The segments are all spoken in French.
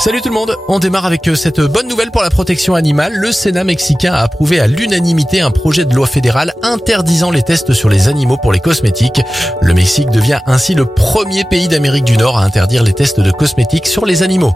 Salut tout le monde, on démarre avec euh, cette bonne nouvelle pour la protection animale. Le Sénat mexicain a approuvé à l'unanimité un projet de loi fédérale interdisant les tests sur les animaux pour les cosmétiques. Le Mexique devient ainsi le premier pays d'Amérique du Nord à interdire les tests de cosmétiques sur les animaux.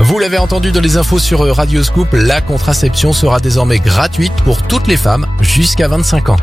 Vous l'avez entendu dans les infos sur euh, Radio Scoop, la contraception sera désormais gratuite pour toutes les femmes jusqu'à 25 ans.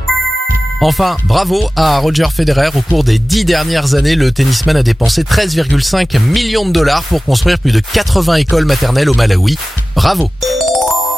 Enfin, bravo à Roger Federer. Au cours des dix dernières années, le tennisman a dépensé 13,5 millions de dollars pour construire plus de 80 écoles maternelles au Malawi. Bravo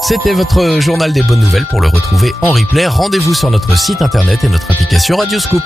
C'était votre journal des bonnes nouvelles. Pour le retrouver en replay, rendez-vous sur notre site internet et notre application Radioscoop.